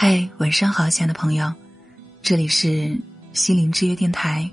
嗨，晚上好，亲爱的朋友，这里是心灵之约电台，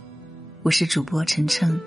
我是主播晨晨。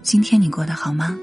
今天你过得好吗？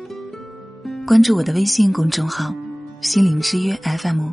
关注我的微信公众号“心灵之约 FM”，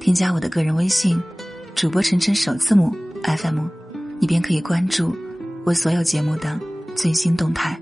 添加我的个人微信“主播晨晨”首字母 FM，你便可以关注我所有节目的最新动态。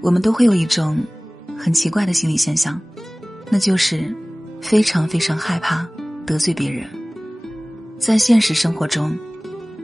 我们都会有一种很奇怪的心理现象，那就是非常非常害怕得罪别人。在现实生活中，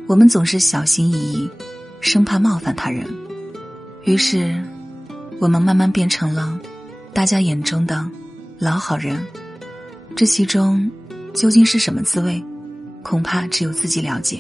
我们总是小心翼翼，生怕冒犯他人，于是我们慢慢变成了大家眼中的老好人。这其中究竟是什么滋味，恐怕只有自己了解。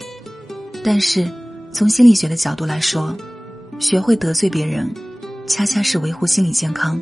但是从心理学的角度来说，学会得罪别人。恰恰是维护心理健康、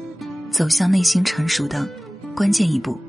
走向内心成熟的关键一步。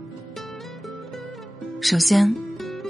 首先，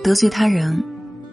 得罪他人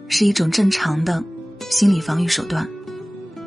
是一种正常的心理防御手段。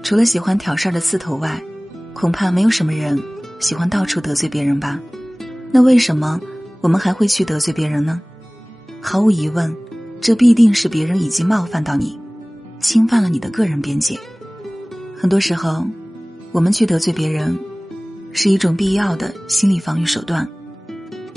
除了喜欢挑事儿的刺头外，恐怕没有什么人喜欢到处得罪别人吧？那为什么我们还会去得罪别人呢？毫无疑问，这必定是别人已经冒犯到你，侵犯了你的个人边界。很多时候。我们去得罪别人，是一种必要的心理防御手段。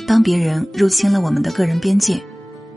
当别人入侵了我们的个人边界，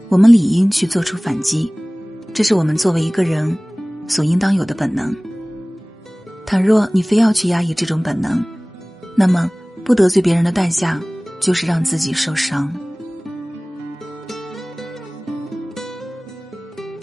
我们理应去做出反击，这是我们作为一个人所应当有的本能。倘若你非要去压抑这种本能，那么不得罪别人的代价就是让自己受伤。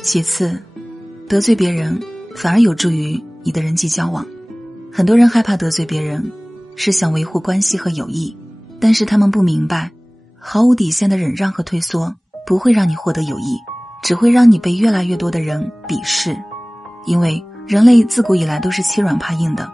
其次，得罪别人反而有助于你的人际交往。很多人害怕得罪别人，是想维护关系和友谊，但是他们不明白，毫无底线的忍让和退缩不会让你获得友谊，只会让你被越来越多的人鄙视。因为人类自古以来都是欺软怕硬的，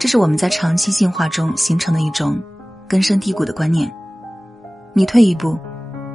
这是我们在长期进化中形成的一种根深蒂固的观念。你退一步，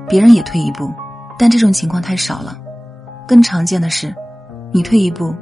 别人也退一步，但这种情况太少了。更常见的是，你退一步，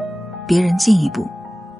别人进一步。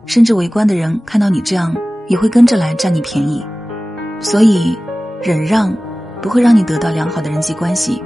甚至围观的人看到你这样，也会跟着来占你便宜。所以，忍让不会让你得到良好的人际关系，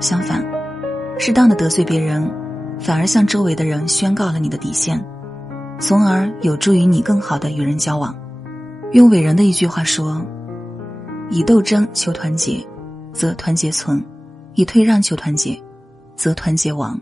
相反，适当的得罪别人，反而向周围的人宣告了你的底线，从而有助于你更好的与人交往。用伟人的一句话说：“以斗争求团结，则团结存；以退让求团结，则团结亡。”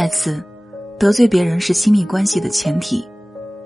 再次，得罪别人是亲密关系的前提。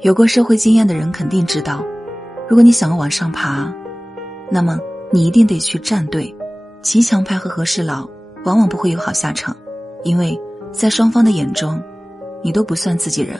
有过社会经验的人肯定知道，如果你想要往上爬，那么你一定得去站队。骑墙派和和事佬往往不会有好下场，因为在双方的眼中，你都不算自己人，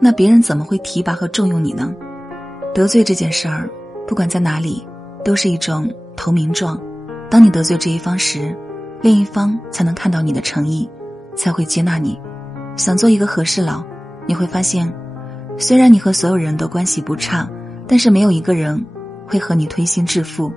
那别人怎么会提拔和重用你呢？得罪这件事儿，不管在哪里，都是一种投名状。当你得罪这一方时，另一方才能看到你的诚意。才会接纳你。想做一个和事佬，你会发现，虽然你和所有人都关系不差，但是没有一个人会和你推心置腹。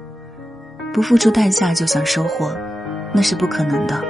不付出代价就想收获，那是不可能的。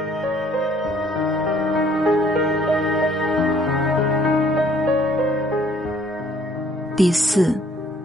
第四，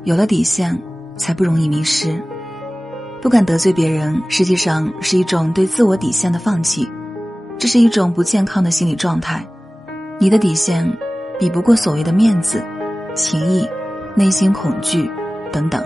有了底线，才不容易迷失。不敢得罪别人，实际上是一种对自我底线的放弃。这是一种不健康的心理状态，你的底线比不过所谓的面子、情谊、内心恐惧等等。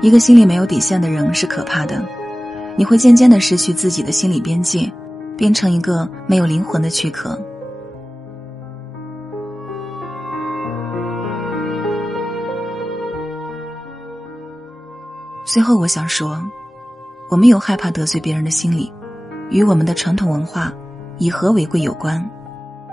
一个心里没有底线的人是可怕的，你会渐渐的失去自己的心理边界，变成一个没有灵魂的躯壳。最后，我想说，我们有害怕得罪别人的心理，与我们的传统文化。以和为贵有关，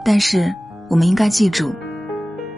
但是我们应该记住，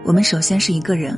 我们首先是一个人，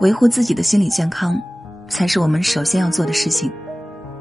维护自己的心理健康，才是我们首先要做的事情。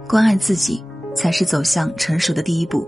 关爱自己，才是走向成熟的第一步。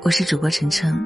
我是主播晨晨，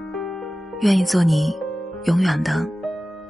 愿意做你永远的。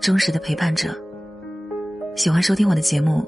忠实的陪伴者。喜欢收听我的节目，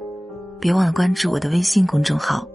别忘了关注我的微信公众号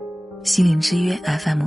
心灵之约 FM，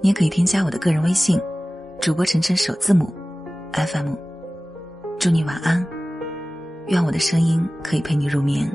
你也可以添加我的个人微信，主播晨晨首字母 FM。祝你晚安，愿我的声音可以陪你入眠。